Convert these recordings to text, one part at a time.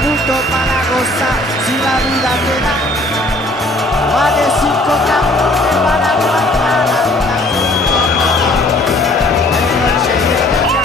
Cinco minutos para gozar si la vida te da. Más de cinco caminos para y de día.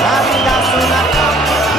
La vida es una tómbola.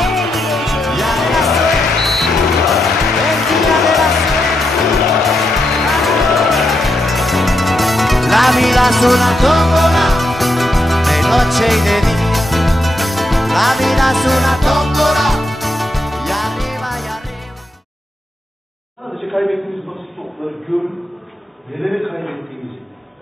Y a la suerte. El día de la suerte. La vida es una tómbola. De noche y de día. La vida es una tómbola.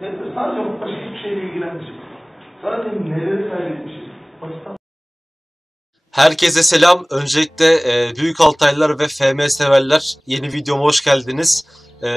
Yani sadece basit hiçbir şeyle ilgilenmişiz. Sadece neleri kaybetmişiz. Basit Herkese selam. Öncelikle e, Büyük Altaylılar ve FM severler yeni videoma hoş geldiniz. E,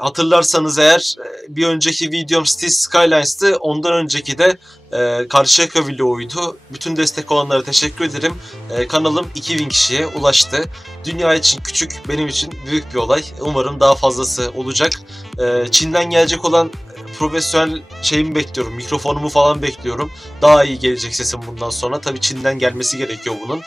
hatırlarsanız eğer e, bir önceki videom City Skylines'tı. Ondan önceki de e, Karşıyaka vloguydu. Bütün destek olanlara teşekkür ederim. E, kanalım 2000 kişiye ulaştı. Dünya için küçük, benim için büyük bir olay. Umarım daha fazlası olacak. E, Çin'den gelecek olan profesyonel şeyimi bekliyorum. Mikrofonumu falan bekliyorum daha iyi gelecek sesim bundan sonra. Tabii Çin'den gelmesi gerekiyor bunun.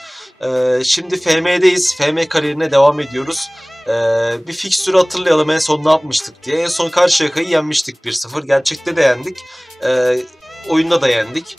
Ee, şimdi FM'deyiz. FM kariyerine devam ediyoruz. Ee, bir fikstürü hatırlayalım en son ne yapmıştık diye. En son Karşıyaka'yı yenmiştik 1-0. Gerçekte de yendik. Ee, oyunda da yendik.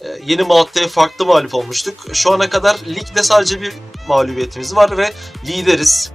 Ee, yeni Malatya'ya farklı mağlup olmuştuk. Şu ana kadar ligde sadece bir mağlubiyetimiz var ve lideriz.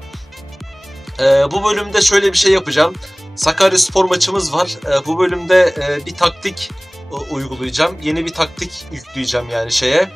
Ee, bu bölümde şöyle bir şey yapacağım. Sakarya Spor maçımız var. Ee, bu bölümde e, bir taktik u- uygulayacağım. Yeni bir taktik yükleyeceğim yani şeye.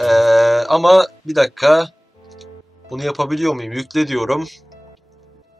Ee, ama bir dakika. Bunu yapabiliyor muyum? Yükle diyorum.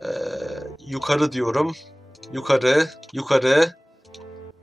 Ee, yukarı diyorum. Yukarı, yukarı,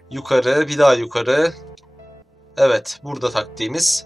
yukarı, bir daha yukarı. Evet, burada taktiğimiz.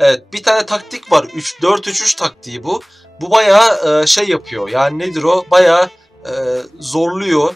Evet, bir tane taktik var. 3 4 3 3 taktiği bu. Bu bayağı e, şey yapıyor. Yani nedir o? Bayağı e, zorluyor.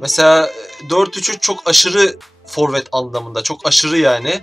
Mesela 4-3-3 çok aşırı forvet anlamında. Çok aşırı yani.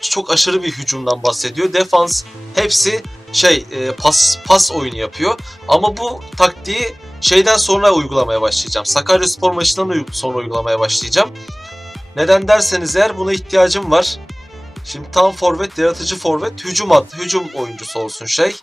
Çok aşırı bir hücumdan bahsediyor. Defans hepsi şey e, pas pas oyunu yapıyor. Ama bu taktiği şeyden sonra uygulamaya başlayacağım. Sakaryaspor maçından sonra uygulamaya başlayacağım. Neden derseniz eğer buna ihtiyacım var. Şimdi tam forvet, yaratıcı forvet, hücum at, hücum oyuncusu olsun şey.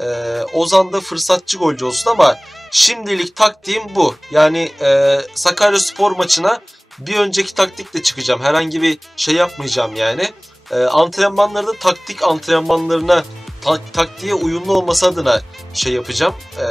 Ee, Ozan da fırsatçı golcü olsun ama şimdilik taktiğim bu. Yani e, Sakaryaspor maçına bir önceki taktikle çıkacağım. Herhangi bir şey yapmayacağım yani. E, antrenmanlarda taktik antrenmanlarına ta- taktiğe uyumlu olması adına şey yapacağım. E,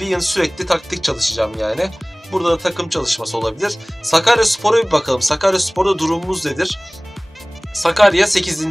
bir yıl sürekli taktik çalışacağım yani. Burada da takım çalışması olabilir. Sakaryaspor'a bir bakalım. Sakaryaspor'da durumumuz nedir? Sakarya 8.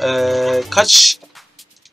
E, kaç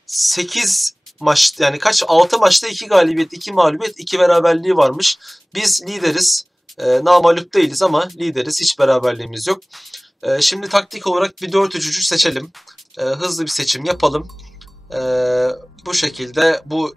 8 maç yani kaç 6 maçta 2 galibiyet, 2 mağlubiyet, 2 beraberliği varmış. Biz lideriz. E, namalup değiliz ama lideriz. Hiç beraberliğimiz yok. E, şimdi taktik olarak bir 4-3-3 seçelim. E, hızlı bir seçim yapalım. E, bu şekilde bu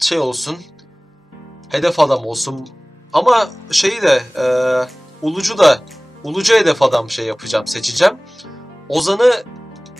şey olsun. Hedef adam olsun. Ama şeyi de e, Ulucu da Ulucu hedef adam şey yapacağım, seçeceğim. Ozan'ı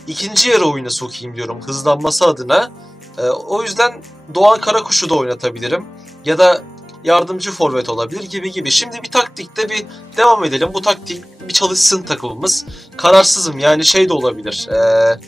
ikinci yarı oyuna sokayım diyorum hızlanması adına. Ee, o yüzden Doğan Karakuş'u da oynatabilirim. Ya da yardımcı forvet olabilir gibi gibi. Şimdi bir taktikte bir devam edelim. Bu taktik bir çalışsın takımımız. Kararsızım yani şey de olabilir. Ee,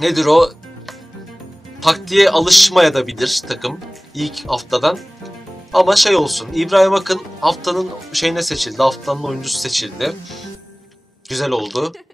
nedir o? Taktiğe alışmaya da bilir takım ilk haftadan. Ama şey olsun. İbrahim Akın haftanın şeyine seçildi. Haftanın oyuncusu seçildi. Güzel oldu.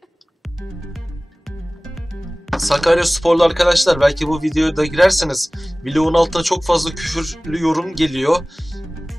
Sakarya Sporlu arkadaşlar belki bu videoya da girerseniz vlogun altına çok fazla küfürlü yorum geliyor.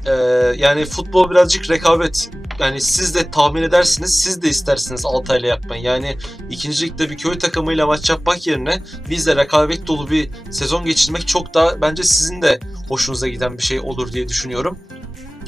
Ee, yani futbol birazcık rekabet. Yani siz de tahmin edersiniz, siz de istersiniz Altay'la yapmayı. Yani ikinci ligde bir köy takımıyla maç yapmak yerine bizle rekabet dolu bir sezon geçirmek çok daha bence sizin de hoşunuza giden bir şey olur diye düşünüyorum.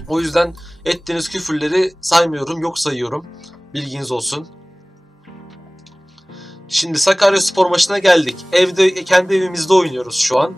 O yüzden ettiğiniz küfürleri saymıyorum, yok sayıyorum. Bilginiz olsun. Şimdi Sakarya Spor maçına geldik. Evde kendi evimizde oynuyoruz şu an.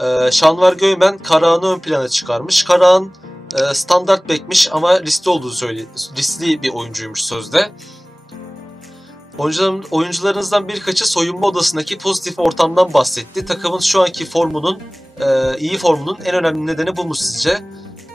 Ee, Şanvar Göymen Karahan'ı ön plana çıkarmış. Karahan e, standart bekmiş ama riskli olduğu söyle riskli bir oyuncuymuş sözde. Oyuncuların, oyuncularınızdan birkaçı soyunma odasındaki pozitif ortamdan bahsetti. Takımın şu anki formunun, e, iyi formunun en önemli nedeni bu mu sizce?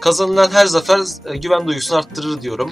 Kazanılan her zafer e, güven duygusunu arttırır diyorum.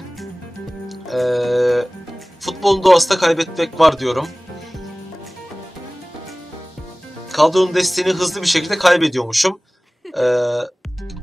E, futbolun doğasında kaybetmek var diyorum. Kadronun desteğini hızlı bir şekilde kaybediyormuşum. Ee,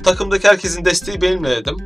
takımdaki herkesin desteği benimle dedim.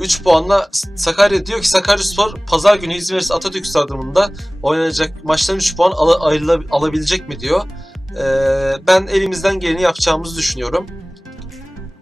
3 puanla Sakarya diyor ki Sakaryaspor pazar günü İzmir Atatürk Stadyumunda oynanacak maçtan 3 puan al- alabilecek mi diyor. Ee, ben elimizden geleni yapacağımızı düşünüyorum.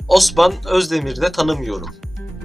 Osman Özdemir'i de tanımıyorum.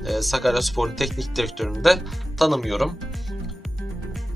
Ee, Sakaryaspor'un teknik direktörünü de tanımıyorum.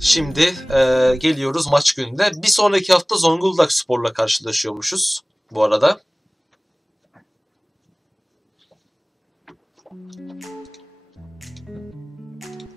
Şimdi e, geliyoruz maç gününde. Bir sonraki hafta Zonguldak Spor'la karşılaşıyormuşuz bu arada.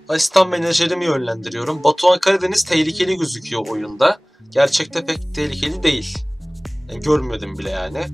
Asistan menajerimi yönlendiriyorum. Batuhan Karadeniz tehlikeli gözüküyor oyunda. Gerçekte pek tehlikeli değil. Yani görmedim bile yani.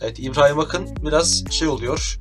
Evet İbrahim Akın biraz şey oluyor.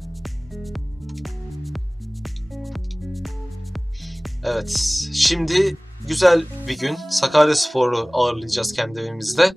Evet şimdi güzel bir gün. Sakaryaspor'u ağırlayacağız kendi evimizde.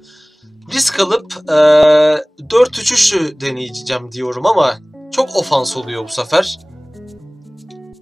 Risk alıp eee 4-3-3'ü deneyeceğim diyorum ama çok ofans oluyor bu sefer.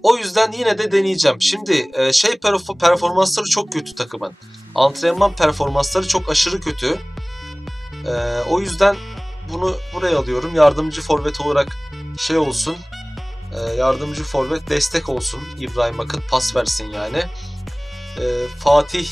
O yüzden yine de deneyeceğim. Şimdi e, şey perf- performansları çok kötü takımın. Antrenman performansları çok aşırı kötü. E, o yüzden bunu buraya alıyorum. Yardımcı forvet olarak şey olsun. E, yardımcı forvet destek olsun. İbrahim Akın pas versin yani. E, Fatih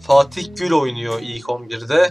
Fatih Gül oynuyor ilk 11'de.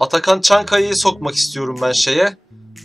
Atakan Çankaya'yı sokmak istiyorum ben şeye.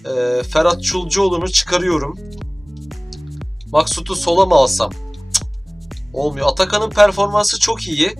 Ee, Ferhat Çulcuoğlu'nu çıkarıyorum. Maksut'u sola mı alsam? Cık, olmuyor. Atakan'ın performansı çok iyi.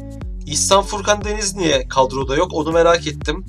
İhsan Furkan Deniz niye kadroda yok onu merak ettim.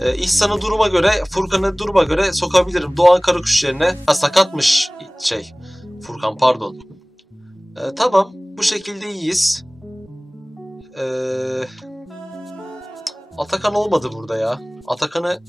Ee, İhsan'ı duruma göre, Furkan'ı duruma göre sokabilirim. Doğan Karakuş yerine. Ha sakatmış şey. Furkan pardon. Ee, tamam. Bu şekilde iyiyiz. Eee... Atakan olmadı burada ya. Atakan'ı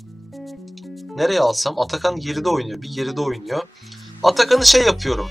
nereye alsam? Atakan geride oynuyor. Bir geride oynuyor. Atakan'ı şey yapıyorum.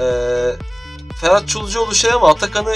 Ee, Ferhat Çulcuoğlu şey ama Atakan'ı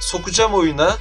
sokacağım oyuna.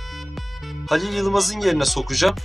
Halil Yılmaz'ın yerine sokacağım.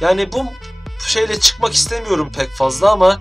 Yani bu şeyle çıkmak istemiyorum pek fazla ama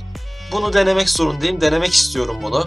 bunu denemek zorundayım. Denemek istiyorum bunu.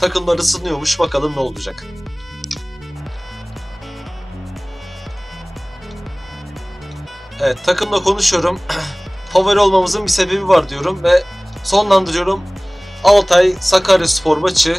Takımlar ısınıyormuş. Bakalım ne olacak. Evet takımla konuşuyorum. Favori olmamızın bir sebebi var diyorum ve sonlandırıyorum. Altay Sakaryaspor maçı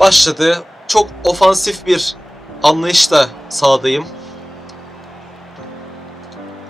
başladı. Çok ofansif bir anlayışla sahadayım.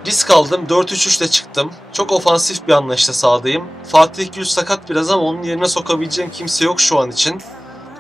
Risk aldım. 4-3-3 ile çıktım. Çok ofansif bir anlayışla sahadayım. Fatih Gül sakat biraz ama onun yerine sokabileceğim kimse yok şu an için.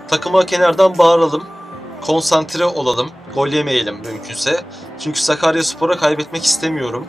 Takıma kenardan bağıralım. Konsantre olalım. Gol yemeyelim mümkünse. Çünkü Sakaryaspor'a kaybetmek istemiyorum.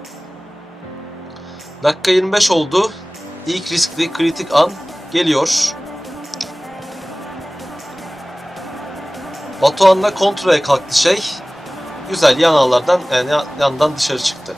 Dakika 25 oldu. İlk riskli kritik an geliyor. Batuhan'la kontraya kalktı şey. Güzel yan ağlardan yani yan- yandan dışarı çıktı.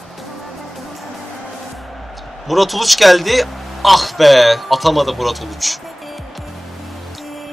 Murat Uluç geldi. Ah be atamadı Murat Uluç.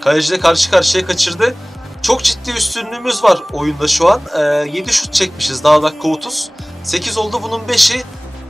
Kaleciyle karşı karşıya kaçırdı. Çok ciddi üstünlüğümüz var oyunda şu an. Ee, 7 şut çekmişiz daha dakika 30. 8 oldu bunun 5'i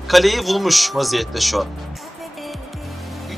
kaleyi bulmuş vaziyette şu an.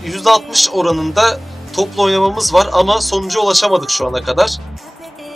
%60 oranında toplu oynamamız var ama sonuca ulaşamadık şu ana kadar.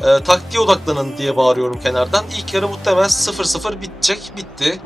Ee, taktiğe odaklanın diye bağırıyorum kenardan. İlk yarı muhtemelen 0-0 bitecek. Bitti.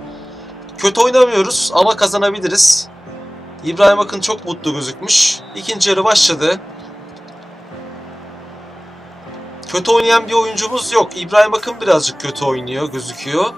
Kötü oynamıyoruz ama kazanabiliriz. İbrahim Akın çok mutlu gözükmüş. İkinci yarı başladı. Kötü oynayan bir oyuncumuz yok. İbrahim Akın birazcık kötü oynuyor, gözüküyor.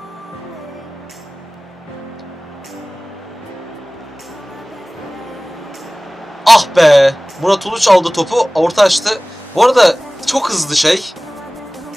Ah be! Murat Uluç aldı topu, orta açtı. Bu arada çok hızlı şey.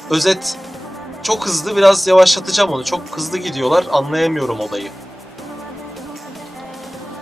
Özet çok hızlı, biraz yavaşlatacağım onu. Çok hızlı gidiyorlar, anlayamıyorum olayı.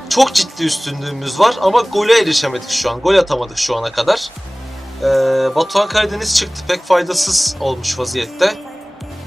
Çok ciddi üstünlüğümüz var ama gole erişemedik şu an. Gol atamadık şu ana kadar. Ee, Batuhan Karadeniz çıktı. Pek faydasız olmuş vaziyette.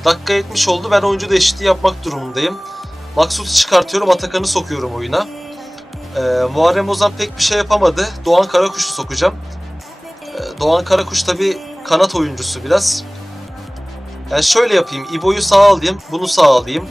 Dakika 70 oldu. Ben oyuncu değişikliği yapmak durumundayım. Maksut'u çıkartıyorum. Atakan'ı sokuyorum oyuna. Ee, Muharrem Ozan pek bir şey yapamadı. Doğan Karakuş'u sokacağım. Ee, Doğan Karakuş tabi kanat oyuncusu biraz. Yani şöyle yapayım. İbo'yu sağ alayım. Bunu sağ alayım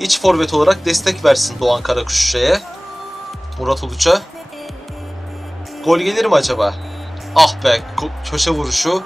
iç forvet olarak destek versin Doğan Karakuşça'ya. Murat Uluç'a. Gol gelir mi acaba? Ah be köşe vuruşu.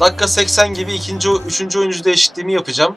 Dakika 80 gibi ikinci, üçüncü oyuncu değişikliğimi yapacağım.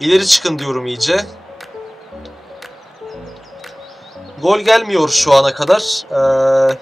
İleri çıkın diyorum iyice. Gol gelmiyor şu ana kadar. Ee,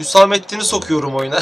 Hüsamettin'i sokuyorum oyuna.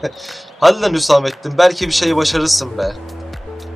Hadi lan Hüsamettin belki bir şey başarırsın be.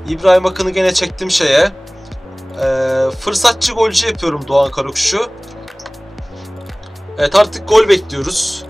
İbrahim Akın'ı gene çektim şeye. Ee, fırsatçı golcü yapıyorum Doğan Karokuş'u. Evet artık gol bekliyoruz.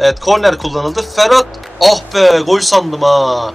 Evet korner kullanıldı. Ferhat ah be gol sandım ha.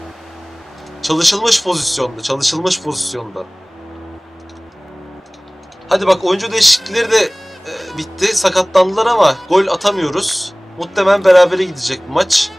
Çalışılmış pozisyonda. Çalışılmış pozisyonda. Hadi bak oyuncu değişiklikleri de bitti. Sakatlandılar ama gol atamıyoruz. Muhtemelen berabere gidecek maç.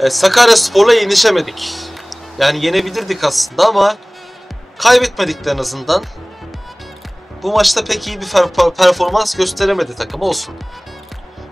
Evet, Sakarya Spor'la yenişemedik. Yani yenebilirdik aslında ama kaybetmedik de en azından. Bu maçta pek iyi bir per- performans gösteremedi takım olsun.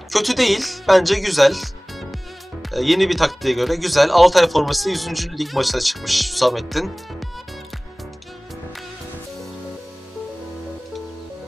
Kötü değil, bence güzel. Ee, yeni bir taktiğe göre güzel. Altay forması 100. lig maçına çıkmış Hüsamettin.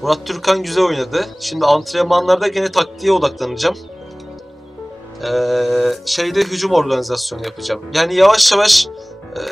Murat Türkan güzel oynadı. Şimdi antrenmanlarda gene taktiğe odaklanacağım. Ee, şeyde hücum organizasyonu yapacağım. Yani yavaş yavaş e,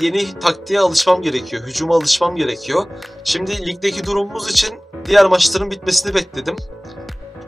yeni taktiğe alışmam gerekiyor. Hücuma alışmam gerekiyor. Şimdi ligdeki durumumuz için diğer maçların bitmesini bekledim.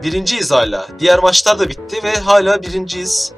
Birinciyiz hala. Diğer maçlar da bitti ve hala birinciyiz.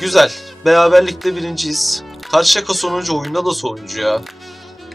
Güzel. Beraberlikte birinciyiz. Karşıyaka sonuncu oyunda da sonuncu ya.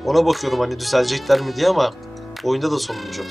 Ona bakıyorum hani düzelecekler mi diye ama oyunda da sonuncu.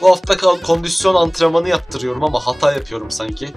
Bu hafta kal kondisyon antrenmanı yaptırıyorum ama hata yapıyorum sanki.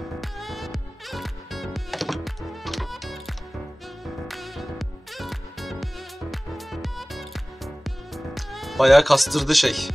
Bayağı kastırdı şey.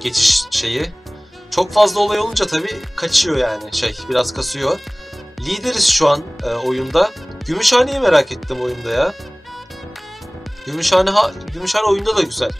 Geçiş şeyi. Çok fazla olay olunca tabii kaçıyor yani şey biraz kasıyor. Lideriz şu an e, oyunda. Gümüşhane'yi merak ettim oyunda ya. Gümüşhane ha Gümüşhane oyunda da güzel.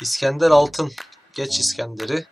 İskender Altın. Geç İskender'i.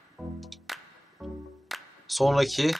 Sonraki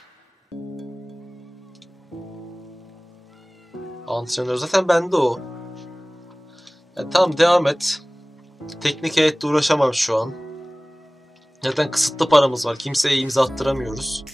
antrenör zaten bende o. Ya, tamam devam et. Teknik heyetle uğraşamam şu an. Zaten kısıtlı paramız var. Kimseye imza attıramıyoruz.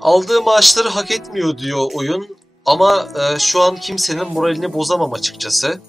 Aldığı maaşları hak etmiyor diyor oyun. Ama e, şu an kimsenin moralini bozamam açıkçası.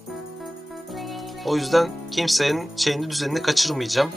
O yüzden kimsenin şeyini düzenini kaçırmayacağım.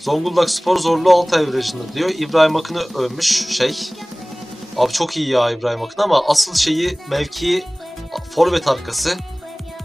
Zonguldak Spor zorlu Altay virajında diyor. İbrahim Akın'ı övmüş şey. Abi çok iyi ya İbrahim Akın ama asıl şeyi mevkii forvet arkası.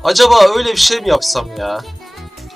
Acaba öyle bir şey mi yapsam ya?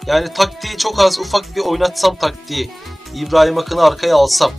Yani taktiği çok az ufak bir oynatsam taktiği. İbrahim Akın'ı arkaya alsam.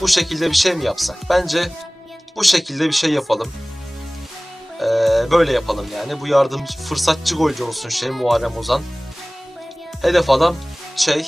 Bu şekilde bir şey mi yapsak? Bence bu şekilde bir şey yapalım. Ee, böyle yapalım yani. Bu yardımcı fırsatçı golcü olsun şey Muharrem Ozan. Hedef adam şey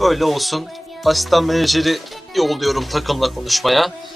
böyle olsun. Asistan menajeri yolluyorum takımla konuşmaya.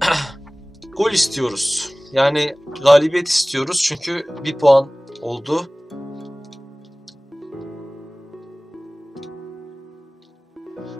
Gol istiyoruz. Yani galibiyet istiyoruz çünkü bir puan oldu.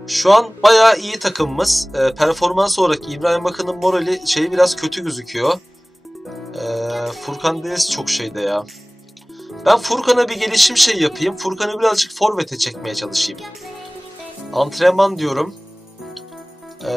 Şu an bayağı iyi takımımız. E, performans olarak İbrahim Akın'ın morali şeyi biraz kötü gözüküyor. E, Furkan Deniz çok şeyde ya. Ben Furkan'a bir gelişim şey yapayım. Furkan'ı birazcık forvete çekmeye çalışayım. Antrenman diyorum. E,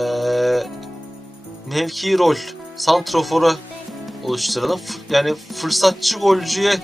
mevki rol. Santrofor'a oluşturalım. Yani fırsatçı golcüye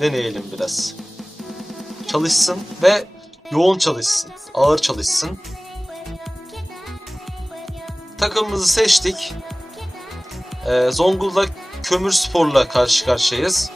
deneyelim biraz. Çalışsın ve yoğun çalışsın. Ağır çalışsın. Takımımızı seçtik. Ee, Zonguldak Kömür Spor'la karşı karşıyayız.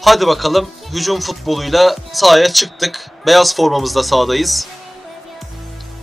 Hadi bakalım hücum futboluyla sahaya çıktık. Beyaz formamızda sahadayız.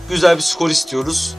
Güzel bir skor istiyoruz.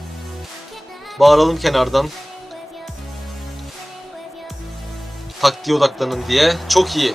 Bağıralım kenardan. Taktiğe odaklanın diye. Çok iyi.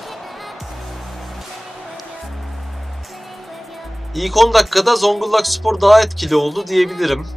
İlk 10 dakikada Zonguldak Spor daha etkili oldu diyebilirim.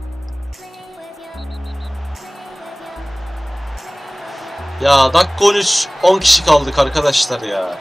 Ya dakika 13 10 kişi kaldık arkadaşlar ya.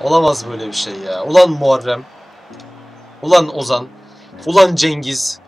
Olamaz böyle bir şey ya. Ulan Muharrem. Ulan Ozan. Ulan Cengiz.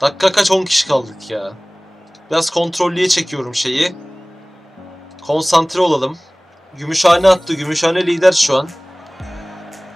Dakika kaç 10 kişi kaldık ya. Biraz kontrollüye çekiyorum şeyi. Konsantre olalım. Gümüşhane attı. Gümüşhane lider şu an.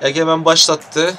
Egemen başlattı.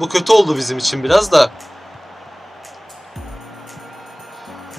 Bu kötü oldu bizim için biraz da.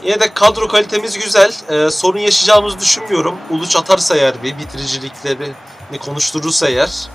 Yine de kadro kalitemiz güzel. Ee, sorun yaşayacağımızı düşünmüyorum. Uluç atarsa eğer bir bitiriciliklerini konuşturursa eğer.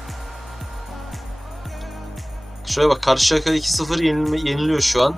Şuraya bak Karşıyaka 2-0 yenilme- yeniliyor şu an.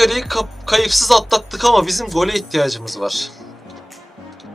Yarıyı kayıpsız atlattık ama bizim gole ihtiyacımız var.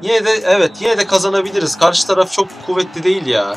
Yine de evet yine de kazanabiliriz. Karşı taraf çok kuvvetli değil ya.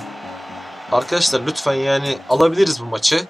Arkadaşlar lütfen yani alabiliriz bu maçı.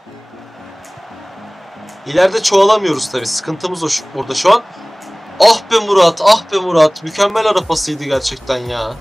İleride çoğalamıyoruz tabi. Sıkıntımız o şu- burada şu an. Ah be Murat, ah be Murat. Mükemmel arapasıydı gerçekten ya.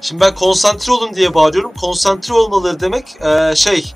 Şimdi ben konsantre olun diye bağırıyorum. Konsantre olmaları demek eee, şey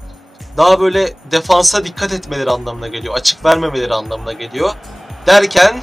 daha böyle defansa dikkat etmeleri anlamına geliyor. Açık vermemeleri anlamına geliyor. Derken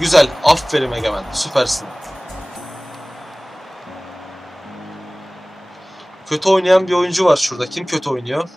güzel. Aferin Egemen. Süpersin. Kötü oynayan bir oyuncu var şurada. Kim kötü oynuyor?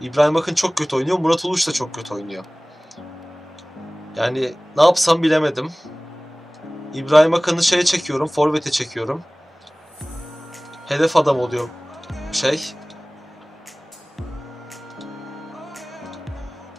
İbrahim Akın çok kötü oynuyor. Murat Uluş da çok kötü oynuyor. Yani ne yapsam bilemedim. İbrahim Akın'ı şeye çekiyorum. Forvet'e çekiyorum. Hedef adam oluyor şey.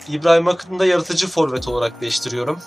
İbrahim Akın'ı da yaratıcı forvet olarak değiştiriyorum.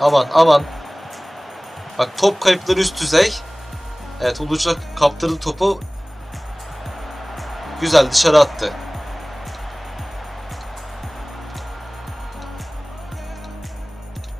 Aman aman. Bak top kayıpları üst düzey. Evet Uluç'a kaptırdı topu. Güzel dışarı attı.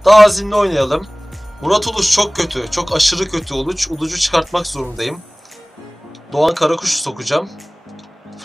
Daha azimli oynayalım. Murat Uluç çok kötü. Çok aşırı kötü Uluç. Uluç'u çıkartmak zorundayım. Doğan Karakuş'u sokacağım.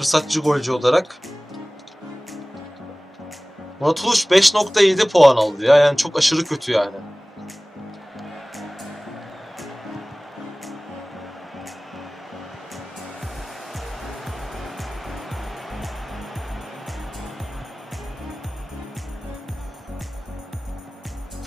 Fırsatçı golcü olarak. Murat Uluç 5.7 puan aldı ya. Yani çok aşırı kötü yani.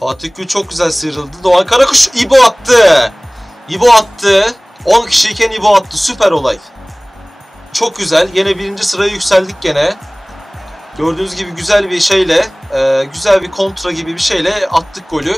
Fatih Gül çok güzel sıyrıldı. Doğan Karakuş İbo attı. İbo attı. 10 kişiyken İbo attı. Süper olay. Çok güzel. Yine birinci sıraya yükseldik gene. Gördüğünüz gibi güzel bir şeyle, e, güzel bir kontra gibi bir şeyle attık golü.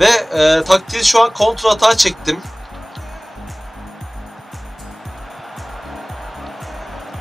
Ve e, taktiği şu an kontra atağa çektim.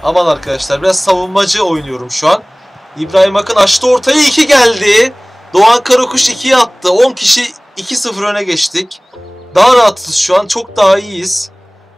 Aman arkadaşlar biraz savunmacı oynuyorum şu an. İbrahim Akın açtı ortaya 2 geldi. Doğan Karakuş 2'ye attı. 10 kişi 2-0 öne geçtik. Daha rahatız şu an. Çok daha iyiyiz.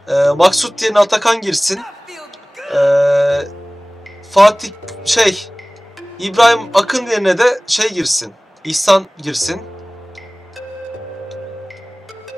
Ee, Maksut yerine Atakan girsin. Ee, Fatih şey İbrahim Akın yerine de şey girsin. İhsan girsin.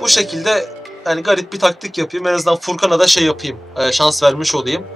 Bu şekilde yani garip bir taktik yapayım. En azından Furkan'a da şey yapayım. e, şans vermiş olayım.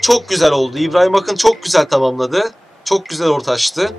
Çok güzel oldu. İbrahim Akın çok güzel tamamladı. Çok güzel orta açtı.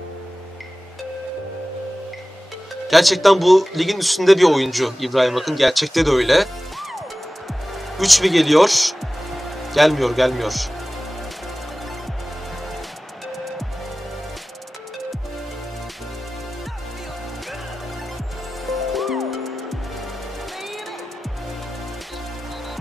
Gerçekten bu ligin üstünde bir oyuncu İbrahim Akın. Gerçekte de öyle. 3 mi geliyor? Gelmiyor, gelmiyor.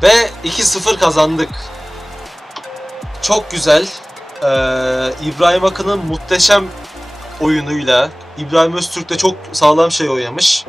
Ve 2-0 kazandık. Çok güzel. Ee, İbrahim Akın'ın muhteşem oyunuyla İbrahim Öztürk de çok sağlam şey oynamış.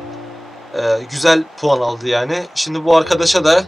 Ee, güzel puan aldı yani. Şimdi bu arkadaşa da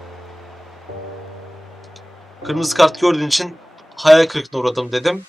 kırmızı kart gördüğün için hayal kırıklığına uğradım dedim.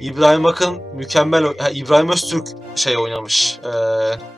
İbrahim Akın mükemmel, İbrahim Öztürk şey oynamış. Ee,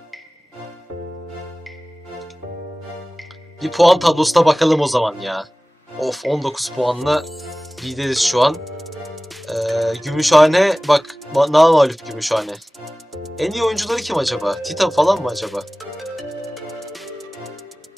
bir puan tablosuna bakalım o zaman ya. Of 19 puanla lideriz şu an. Ee, Gümüşhane bak ma- namalup Gümüşhane. En iyi oyuncuları kim acaba? Tita falan mı acaba?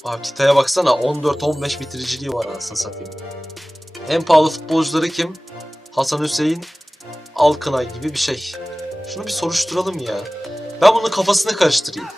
Abi Tita'ya baksana 14-15 bitiriciliği var anasını satayım. En pahalı futbolcuları kim? Hasan Hüseyin Alkınay gibi bir şey. Şunu bir soruşturalım ya. Ben bunun kafasını karıştırayım.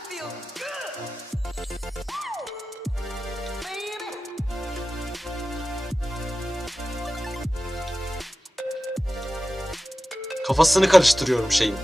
Kafasını karıştırıyorum şeyin.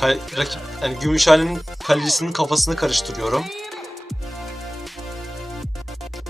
Kay- rakip yani Gümüşhane'nin kalecisinin kafasını karıştırıyorum.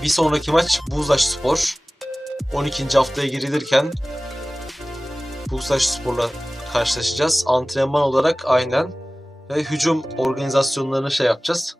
Bir sonraki maç Buzlaş Spor. 12. haftaya girilirken Buzlaş Spor'la karşılaşacağız. Antrenman olarak aynen ve hücum organizasyonlarını şey yapacağız.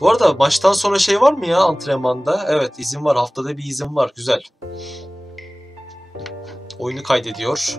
Bu arada maçtan sonra şey var mı ya antrenmanda? Evet izin var. Haftada bir izin var. Güzel. Oyunu kaydediyor.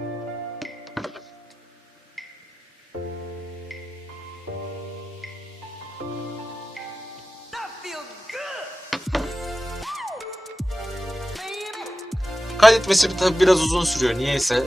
Kaydetmesi tabii biraz uzun sürüyor. Niyeyse.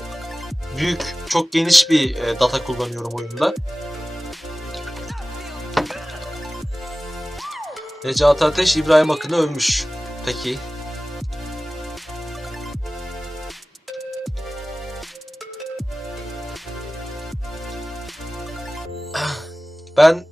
Büyük, çok geniş bir e, data kullanıyorum oyunda. Necati Ateş İbrahim Akın'ı övmüş. Peki. Ben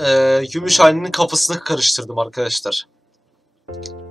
eee Gümüşhane'nin kafasını karıştırdım arkadaşlar.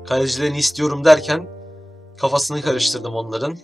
Kalecilerini istiyorum derken kafasını karıştırdım onların.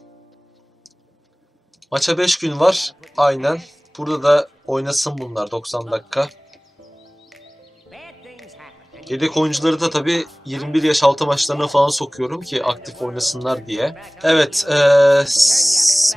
Maça 5 gün var. Aynen. Burada da oynasın bunlar 90 dakika. Yedek oyuncuları da tabii 21 yaş altı maçlarına falan sokuyorum ki aktif oynasınlar diye. Evet, eee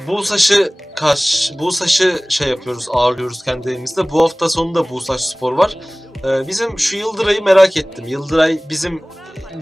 Buğsaş'ı kaç Buğsaş'ı şey yapıyoruz, ağırlıyoruz kendi evimizde. Bu hafta sonunda Buğsaş Spor var. Eee, bizim şu Yıldıray'ı merak ettim. Yıldıray bizim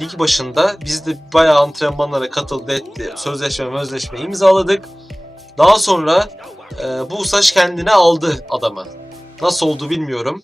lig başında biz de bayağı antrenmanlara katıldı etti. Sözleşme, sözleşme imzaladık. Daha sonra eee Buğsaş kendine aldı adamı. Nasıl oldu bilmiyorum.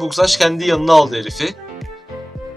Buksaş kendi yanına aldı herifi.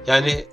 Yani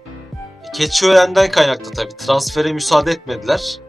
Keçiören'den kaynaklı tabii. Transfere müsaade etmediler.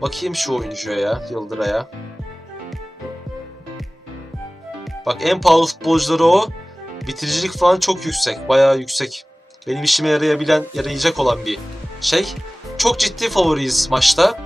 Bakayım şu oyuncuya ya, Yıldıray'a. Bak en pahalı futbolcuları o. Bitiricilik falan çok yüksek. Bayağı yüksek. Benim işime yarayabilen, yarayacak olan bir şey. Çok ciddi favoriyiz maçta.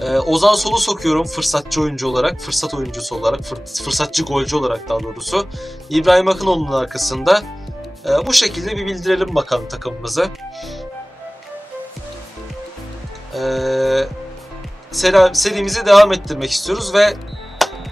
Ee, Ozan Sol'u sokuyorum fırsatçı oyuncu olarak, fırsat oyuncusu olarak, fır- fırsatçı golcü olarak daha doğrusu. İbrahim Akınoğlu'nun arkasında. Ee, bu şekilde bir bildirelim bakalım takımımızı. Ee, seri- serimizi devam ettirmek istiyoruz ve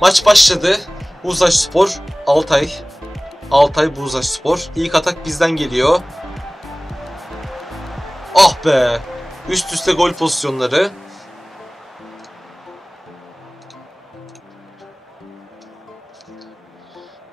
maç başladı. Buzaş Spor, Altay. Altay Buzaş Spor. İlk atak bizden geliyor. Ah be! Üst üste gol pozisyonları.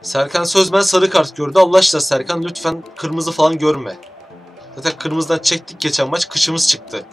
Serkan Sözmen sarı kart gördü. Allah aşkına Serkan lütfen kırmızı falan görme. Zaten kırmızıdan çektik geçen maç. Kışımız çıktı.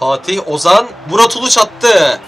Fatih, Ozan, Murat Uluç attı.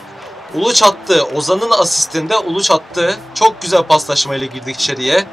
Uluç attı. Ozan'ın asistinde Uluç attı. Çok güzel paslaşmayla girdik içeriye.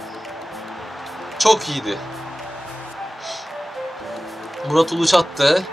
Çok iyiydi. Murat Uluç attı.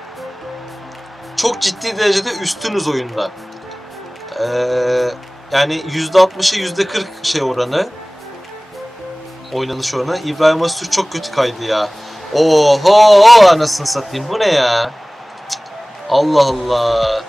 Çok ciddi derecede üstünüz oyunda. Ee, yani %60'a %40 şey oranı. Oynanış oranı. İbrahim Öztürk çok kötü kaydı ya. Oho anasını satayım. Bu ne ya? Allah Allah.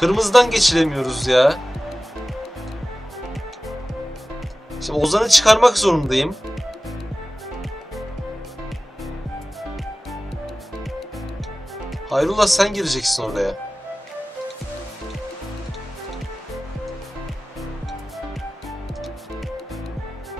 Kırmızıdan geçiremiyoruz ya. Şimdi Ozan'ı çıkarmak zorundayım. Hayrullah sen gireceksin oraya.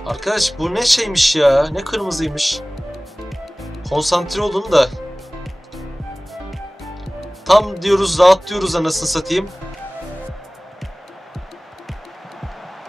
Arkadaş bu ne şeymiş ya? Ne kırmızıymış? Konsantre olun da. Tam diyoruz rahat diyoruz anasını satayım.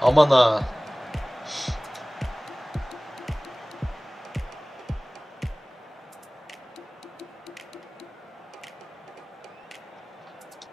Aman ha.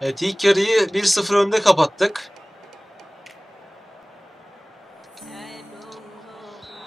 Evet ilk yarıyı 1-0 önde kapattık.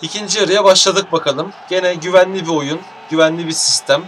İkinci yarıya başladık bakalım. Gene güvenli bir oyun, güvenli bir sistem.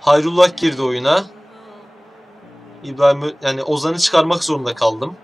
Hayrullah girdi oyuna. İbrahim yani Ozan'ı çıkarmak zorunda kaldım.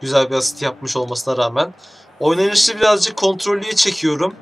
Güzel bir asist yapmış olmasına rağmen. Oynanışı birazcık kontrollüye çekiyorum.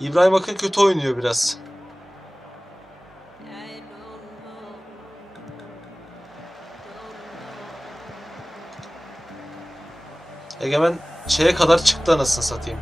İbrahim Akın kötü oynuyor biraz. Egemen şeye kadar çıktı anasını satayım.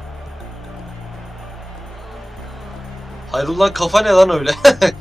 Hayrullah kafa ne lan öyle?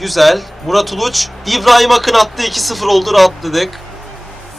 Güzel. Murat Uluç. İbrahim Akın attı. 2-0 oldu. Rahatladık.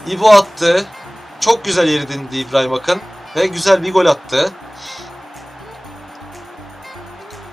İbo attı. Çok güzel yeri dindi İbrahim Akın. Ve güzel bir gol attı.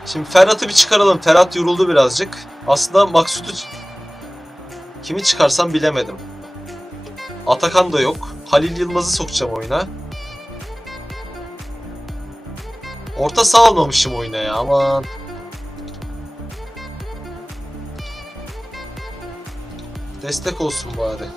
Şimdi Ferhat'ı bir çıkaralım. Ferhat yoruldu birazcık. Aslında Maksut'u kimi çıkarsam bilemedim. Atakan da yok. Halil Yılmaz'ı sokacağım oyuna. Orta saha almamışım oyuna ya aman. Destek olsun bari.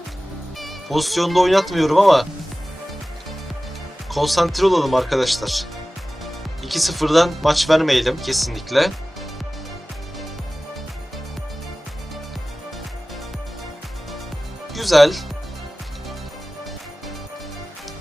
Pozisyonda oynatmıyorum ama konsantre olalım arkadaşlar. 2-0'dan maç vermeyelim kesinlikle. Güzel.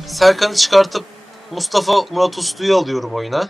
Serkan'ı çıkartıp Mustafa Murat Uslu'yu alıyorum oyuna.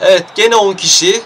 Evet gene 10 kişi.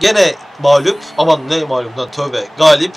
Gene mağlup. Aman ne mağlup lan tövbe. Galip.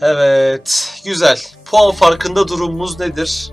Evet. Güzel. Puan farkında durumumuz nedir?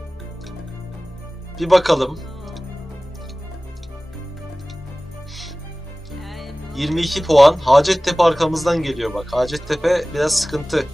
Bir bakalım. 22 puan. Hacettepe arkamızdan geliyor bak. Hacettepe biraz sıkıntı.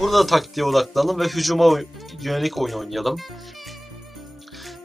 Burada da taktiğe odaklanalım ve hücuma yönelik oyun oynayalım.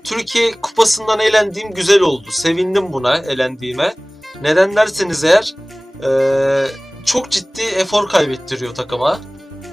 Türkiye kupasından elendiğim güzel oldu. Sevindim buna elendiğime. Neden derseniz eğer eee, çok ciddi efor kaybettiriyor takıma.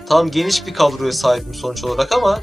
Tamam geniş bir kadroya sahibim sonuç olarak ama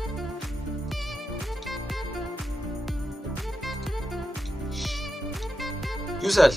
Güzel.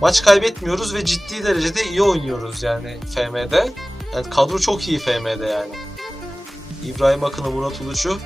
Maç kaybetmiyoruz ve ciddi derecede iyi oynuyoruz yani FM'de. Yani kadro çok iyi FM'de yani. İbrahim Akın'ı, Murat Uluç'u.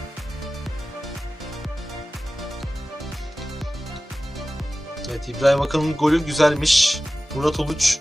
Evet İbrahim Akın'ın golü güzelmiş. Murat Uluç.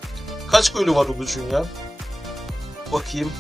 Kaç golü var Uluç'un ya? Bakayım.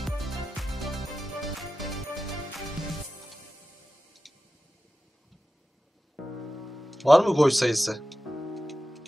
Var mı gol sayısı?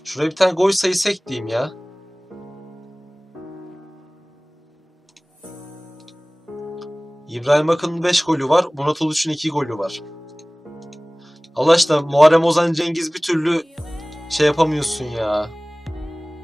Şuraya bir tane gol sayısı ekleyeyim ya. İbrahim Akın'ın 5 golü var. Murat Uluç'un 2 golü var. Allah aşkına Muharrem Ozan Cengiz bir türlü şey yapamıyorsun ya.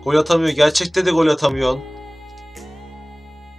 Gol atamıyor. Gerçekte de gol atamıyorsun.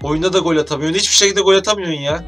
Oyunda da gol atamıyorsun. Hiçbir şekilde gol atamıyorsun ya.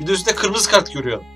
Bir de üstüne kırmızı kart görüyorsun.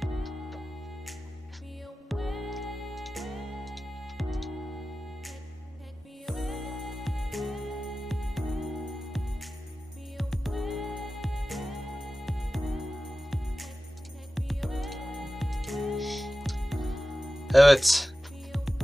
Evet.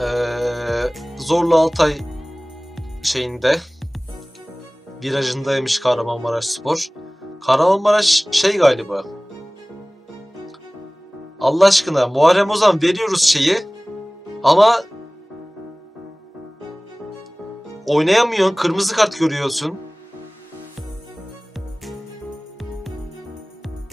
Ee, Zorlu Altay şeyinde virajındaymış Kahramanmaraş Spor. Kahramanmaraş şey galiba. Allah aşkına Muharrem Ozan veriyoruz şeyi ama oynayamıyorsun. Kırmızı kart görüyorsun.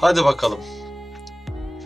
Hadi bakalım.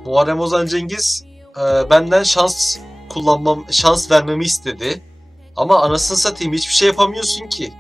Muharrem Ozan Cengiz e, benden şans kullanmam, şans vermemi istedi. Ama anasını satayım hiçbir şey yapamıyorsun ki.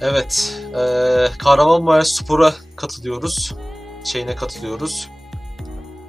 Evet, e, Kahramanmaraş Spor'a katılıyoruz. Şeyine katılıyoruz.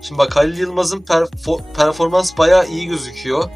Şimdi bak Halil Yılmaz'ın perfor- performans bayağı iyi gözüküyor.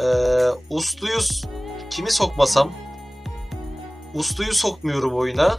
Ee, Usluyuz kimi sokmasam? Uslu'yu sokmuyorum oyuna.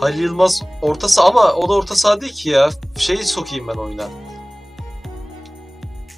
Halil Yılmaz ortası ama o da orta saha değil ki ya. Şeyi sokayım ben oyuna.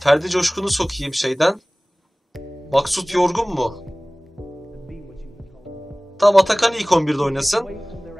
Ferdi Coşkun'u sokayım şeyden. Maksut Yorgun mu? Tamam Atakan ilk 11'de oynasın.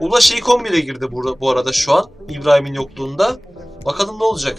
Ulaş ilk 11'e girdi bu, bu arada şu an. İbrahim'in yokluğunda. Bakalım ne olacak.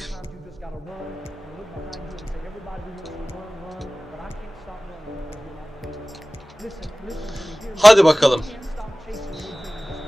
Hadi bakalım.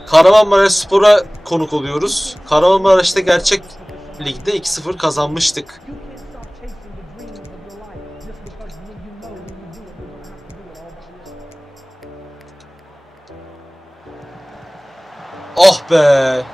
Kahramanmaraş Spor'a konuk oluyoruz. Kahramanmaraş'ta gerçek ligde 2-0 kazanmıştık. Oh be!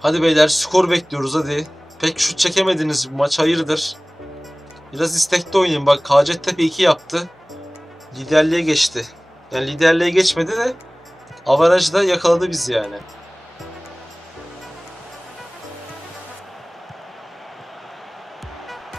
Hadi beyler skor bekliyoruz hadi. Pek şut çekemediniz bu maç hayırdır? Biraz istekli oynayın bak Hacettepe 2 yaptı. Liderliğe geçti. Yani liderliğe geçmedi de avarajda yakaladı bizi yani.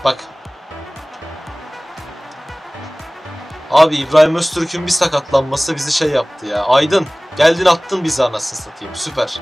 Bak. Abi İbrahim Öztürk'ün bir sakatlanması bizi şey yaptı ya. Aydın geldin attın bizi anasını satayım. Süper.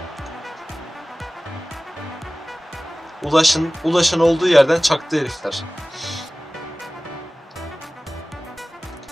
Ulaşın, ulaşın olduğu yerden çaktı herifler.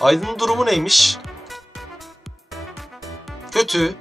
Aydın'ın durumu neymiş? Kötü.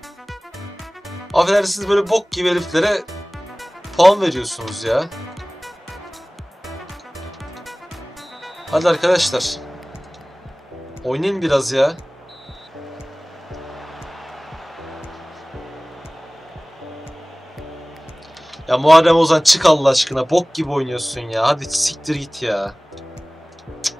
Affedersiniz böyle bok gibi heriflere puan veriyorsunuz ya. Hadi arkadaşlar. Oynayın biraz ya. Ya Muharrem Ozan çık Allah aşkına. Bok gibi oynuyorsun ya. Hadi siktir git ya.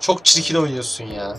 Çok çirkin oynuyorsun ya.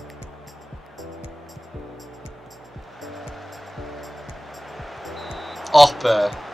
Ah be.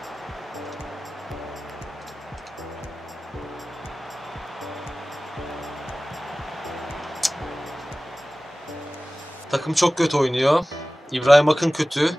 Takım çok kötü oynuyor. İbrahim Akın kötü.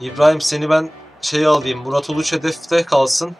İbrahim seni ben şey alayım. Murat Uluç hedefte kalsın.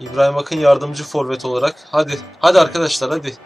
İbrahim Akın yardımcı forvet olarak. Hadi. Hadi arkadaşlar hadi.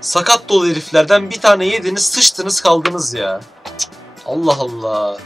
Sakat dolu heriflerden bir tane yediniz sıçtınız kaldınız ya. Allah Allah.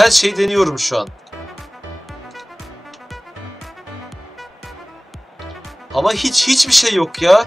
Her şeyi deniyorum şu an. Ama hiç hiçbir şey yok ya.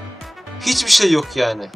Hiçbir şey yok yani.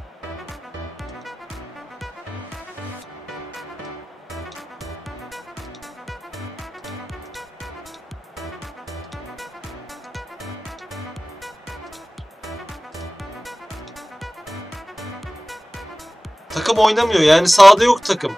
Takım oynamıyor yani sahada yok takım.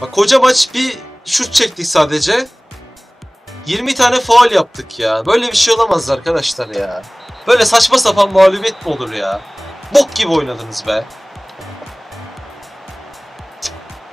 Bak koca maç bir şut çektik sadece. 20 tane faul yaptık ya. Böyle bir şey olamaz arkadaşlar ya. Böyle saçma sapan mağlubiyet mi olur ya? Bok gibi oynadınız be.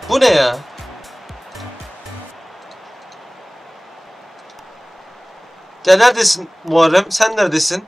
Bu ne ya? Ya neredesin Muharrem? Sen neredesin?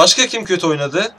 Başka kim kötü oynadı?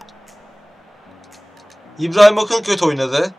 İbrahim Akın kötü oynadı.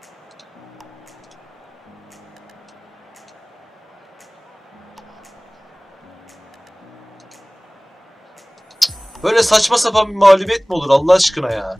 Böyle saçma sapan bir mağlubiyet mi olur Allah aşkına ya?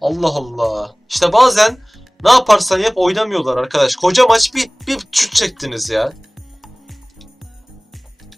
Allah Allah. İşte bazen ne yaparsan yap oynamıyorlar arkadaş. Koca maç bir, bir şut çektiniz ya.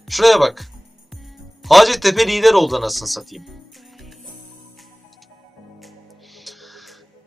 Şuraya bak. Hacettepe lider oldu anasını satayım.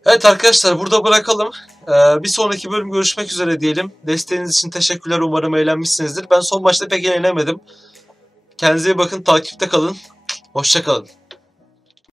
Evet arkadaşlar burada bırakalım. Ee, bir sonraki bölüm görüşmek üzere diyelim. Desteğiniz için teşekkürler. Umarım eğlenmişsinizdir. Ben son maçta pek eğlenemedim. Kendinize iyi bakın. Takipte kalın. Hoşçakalın.